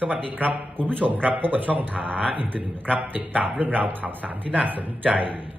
สวัสดีครับ คุณผู้ชมครับพบกับช่องถาอินเตอร์เน็ตครับ ติดตามเรื่องราวข่าวสารที่น่าสนใจ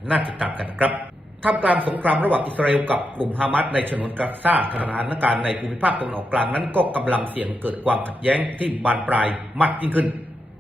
น่าติดตามกันนะครับท่ามกลางสงครามระหว่างอิสราเอลกับกลุ่มฮามาสในฉนวนกาซาสถานการณ์ในภูมิภาคตะวันออกกลางนั้นก็กำลังเสี่ยงเกิดความขัดแย้งที่บานปลายมากยิ่งขึ้น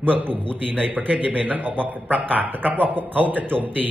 เมื่อกลุ่มฮูตีในประเทศเยเมนนั้นออกมาประกาศนะครับว่าพวกเขาจะโจมตี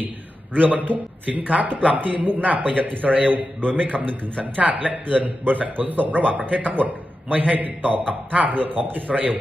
เรือบรรทุกสินค้าทุกลำที่มุ่งหน้าไปยังอิสราเอล โดยไม่คำนึงถึงสัญชาติ และเตือนบริษัทขนส่งระหว่างประเทศทั้งหมด ไม่ให้ติดต่อกับท่าเรือของอิสราเอล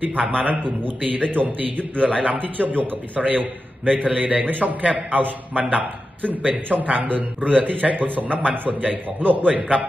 ที่ผ่านมานั้นกลุ่มฮูตีได้โจมตียึดเรือหลายลำที่เชื่อมโยงกับอิสราเอลในทะเลแดงและช่องแคบอัลมันดับ ซึ่งเป็นช่องทางเดินเรือที่ใช้ขนส่งน้ำมันส่วนใหญ่ของโลกด้วยครับ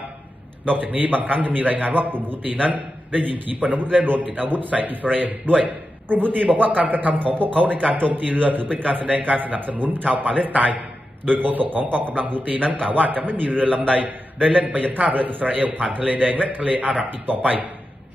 นอกจากนี้บางครั้งยังมีรายงานว่ากลุ่มฮูตีนั้น ได้ยิงขีปนาวุธและโดนติดอาวุธใส่อิสราเอลด้วย กลุ่มฮูตีบอกว่าการกระทำของพวกเขาในการโจมตีเรือถือเป็นการแสดงการสนับสนุนชาวปาเลสไตน์โดยโฆษกของกองกำลังฮูตีนั้นกล่าวว่าจะไม่มีเรือลำใด ได้เล่นไปยังท่าเรืออิสราเอลผ่านทะเลแดงและทะเลอาหรับอีกต่อไป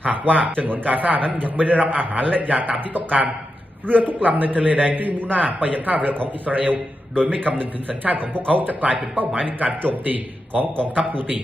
หากว่าฉนวนกาซานั้นยังไม่ได้รับอาหารและยาตามที่ต้องการ เรือทุกลำในทะเลแดงที่มุ่งหน้าไปยังท่าเรือของอิสราเอล โดยไม่คำนึงถึงสัญชาติของพวกเขาจะกลายเป็นเป้าหมายในการโจมตีของกองทัพฮูตี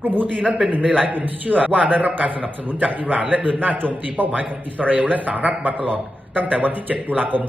กลุ่มฮูตีนั้นเป็นหนึ่งในหลายกลุ่มที่เชื่อว่าได้รับการสนับสนุนจากอิหร่านและเดินหน้าโจมตีเป้าหมายของอิสราเอลและสหรัฐมาตลอด ตั้งแต่วันที่ 7 ตุลาคม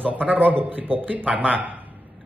2566 ที่ผ่านมา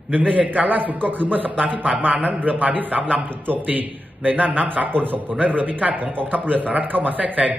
หนึ่งในเหตุการณ์ล่าสุดก็คือเมื่อสัปดาห์ที่ผ่านมานั้นเรือพาณิชย์สามลำถูกโจมตี ในน่านน้ำสากลส่งผลให้เรือพิฆาตของกองทัพเรือสหรัฐเข้ามาแทรกแซง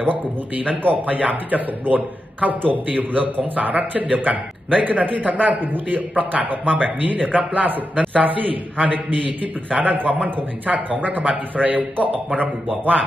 แต่ว่ากลุ่มฮูตีนั้นก็พยายามที่จะส่งโดรนเข้าโจมตีเรือของสหรัฐเช่นเดียวกัน ในขณะที่ทางด้านกลุ่มฮูตีประกาศออกมาแบบนี้เนี่ยครับล่าสุดนั้นซาซีฮาเนกบีที่ปรึกษาด้านความมั่นคงแห่งชาติของรัฐบาลอิสราเอลก็ออกมาระบุบอกว่า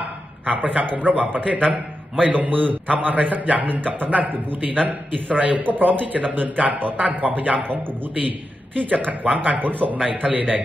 หากประชาคมระหว่างประเทศนั้นไม่ลงมือทำอะไรสักอย่างหนึ่งกับทางด้านกลุ่มฮูตีนั้น อิสราเอลก็พร้อมที่จะดำเนินการต่อต้านความพยายามของกลุ่มฮูตีที่จะขัดขวางการขนส่งในทะเลแดง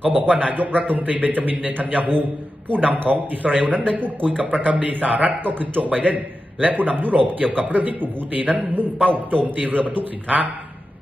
เขาบอกว่านายกรัฐมนตรีเบนจามินเนทันยาฮูผู้นำของอิสราเอลนั้นได้พูดคุยกับประธานาธิบดีสหรัฐก็คือโจไบเดนและผู้นำยุโรปเกี่ยวกับเรื่องที่กลุ่มฮูตีนั้นมุ่งเป้าโจมตีเรือบรรทุกสินค้า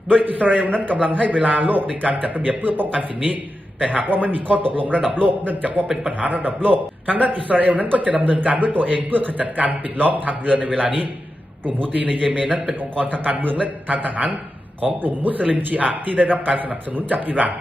โดยอิสราเอลนั้นกำลังให้เวลาโลกในการจัดระเบียบเพื่อป้องกันสิ่งนี้ แต่หากว่าไม่มีข้อตกลงระดับโลกเนื่องจากว่าเป็นปัญหาระดับโลก ทางด้านอิสราเอลนั้นก็จะดำเนินการด้วยตัวเองเพื่อขจัดการปิดล้อมทางเรือในเวลานี้ กลุ่มฮูตีในเยเมนนั้นเป็นองค์กรทางการเมืองและทางทหาร ของกลุ่มมุสลิมชีอะที่ได้รับการสนับสนุนจากอิหร่าน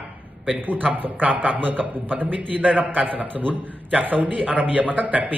เป็นผู้ทำสงครามกลางเมืองกับกลุ่มพันธมิตรที่ได้รับการสนับสนุน จากซาอุดีอาระเบียมาตั้งแต่ปี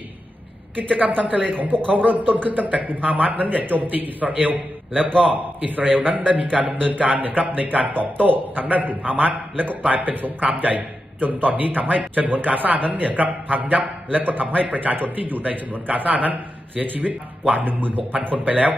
2014 กิจกรรมทางทะเลของพวกเขาเริ่มต้นขึ้นตั้งแต่กลุ่มฮามาสนั้นเนี่ยโจมตีอิสราเอล แล้วก็อิสราเอลนั้นได้มีการดำเนินการเนี่ยครับในการตอบโต้ทางด้านกลุ่มฮามาสและก็กลายเป็นสงครามใหญ่ จนตอนนี้ทำให้ฉนวนกาซานั้นเนี่ยครับพังยับ และก็ทำให้ประชาชนที่อยู่ในฉนวนกาซานั้น เสียชีวิตกว่า 16,000 คนไปแล้ว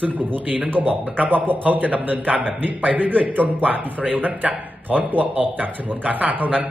ซึ่งกลุ่มฮูตีนั้นก็บอกนะครับว่าพวกเขาจะดำเนินการแบบนี้ไปเรื่อยๆ จนกว่าอิสราเอลนั้นจะ อนตัวออกจากฉนวนกาซาเท่านั้น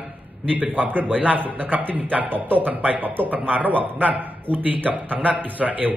นี่เป็นความเคลื่อนไหวล่าสุดนะครับที่มีการตอบโต้กันไปตอบโต้กันมาระหว่างทางด้านฮูตีกับทางด้านอิสราเอล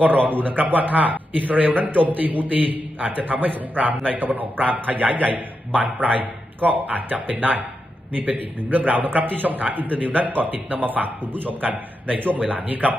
ก็รอดูนะครับว่าถ้าอิสราเอลนั้นโจมตีฮูตี อาจจะทำให้สงครามในตะวันออกกลางขยายใหญ่บานปลายก็อาจจะเป็นได้ นี่เป็นอีกหนึ่งเรื่องราวนะครับที่ช่องถาอินเตอร์นิวนั้นก็ติดนำมาฝากคุณผู้ชมกันในช่วงเวลานี้ครับ